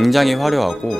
굉장히 화려하고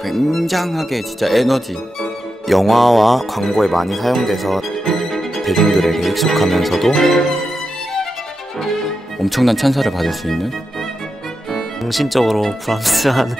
굉장하게 진짜 에너지. 영화와 광고에 많이 사용돼서 대중들에게 익숙하면서도 엄청난 찬사를 받을 수 있는 정신적으로 불안스한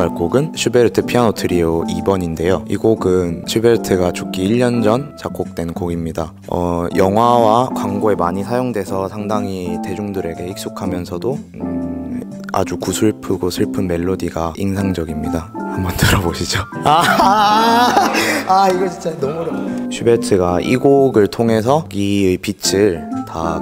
연주할 곡은 슈베르트 피아노 트리오 2번인데요. 이 곡은 슈베르트가 죽기 1년 전 작곡된 곡입니다. 어, 영화와 광고에 많이 사용돼서 상당히 대중들에게 익숙하면서도 음, 아주 구슬프고 슬픈 멜로디가 인상적입니다. 한번 들어보시죠. 아, 아 이거 진짜 너무 어려워. 슈베르트가 이 곡을 통해서 이의 빚을 다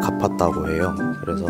갚았다고 해요. 그래서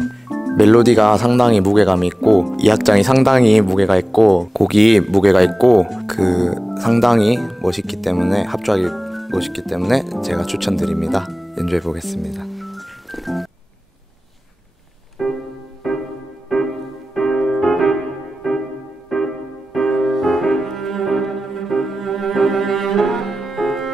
멜로디가 상당히 무게감이 있고 이 악장이 상당히 무게가 있고 곡이 무게가 있고 그 상당히 멋있기 때문에 합주하기 멋있기 때문에 제가 추천드립니다. 연주해 보겠습니다.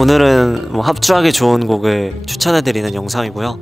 오늘은 뭐 합주하기 좋은 곡을 추천해드리는 영상이고요.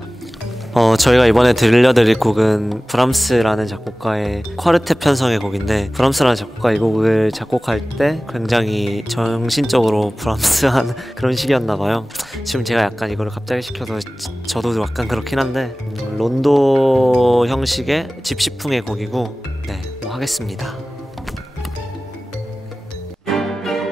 어, 저희가 이번에 들려드릴 곡은 브람스라는 작곡가의 쿼르테 편성의 곡인데 브람스라는 작곡가 이 곡을 작곡할 때 굉장히 정신적으로 브람스한 그런 시기였나 봐요. 지금 제가 약간 이거를 갑자기 시켜서 지- 저도 약간 그렇긴 한데 음, 론도 형식의 집시풍의 곡이고 네, 뭐 하겠습니다.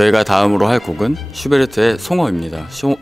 저희가 다음으로 할 곡은 슈베르트의 송어입니다. 송,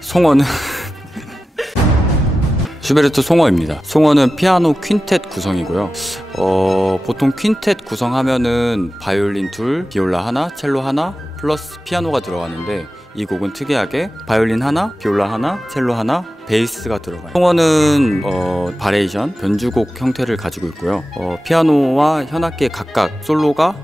송어는 슈베르트 송어입니다. 송어는 피아노 퀸텟 구성이고요. 어, 보통 퀸텟 구성하면은 바이올린 둘, 비올라 하나, 첼로 하나, 플러스 피아노가 들어가는데 이 곡은 특이하게 바이올린 하나, 비올라 하나, 첼로 하나, 베이스가 들어가요. 송어는 어, variation, 변주곡 형태를 가지고 있고요. 어, 피아노와 현악기 각각 솔로가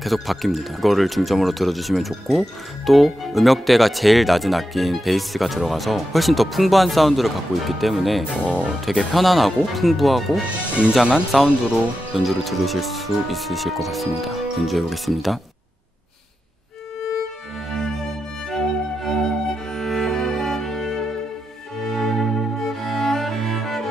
계속 바뀝니다. 그거를 중점으로 들어주시면 좋고 또 음역대가 제일 낮은 악기인 베이스가 들어가서 훨씬 더 풍부한 사운드를 갖고 있기 때문에 어, 되게 편안하고 풍부하고 웅장한 사운드로 연주를 들으실 수 있으실 것 같습니다. 연주해 보겠습니다.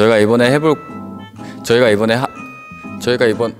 저희가 이번에 해볼 저희가 이번에 하 저희가 이번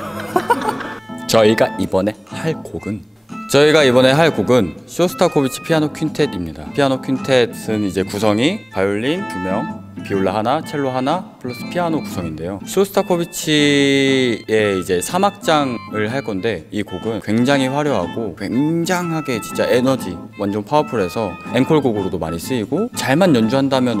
저희가 이번에 할 곡은 저희가 이번에 할 곡은 쇼스타코비치 피아노 퀸텟입니다. 피아노 퀸텟은 이제 구성이 바이올린 두 명, 비올라 하나, 첼로 하나, 플러스 피아노 구성인데요. 쇼스타코비치의 이제 3악장을 할 건데 이 곡은 굉장히 화려하고 굉장하게 진짜 에너지 완전 powerful해서 앵콜곡으로도 많이 쓰이고 잘만 연주한다면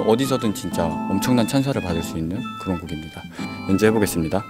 어디서든 진짜 엄청난 찬사를 받을 수 있는 그런 곡입니다. 연주해 보겠습니다.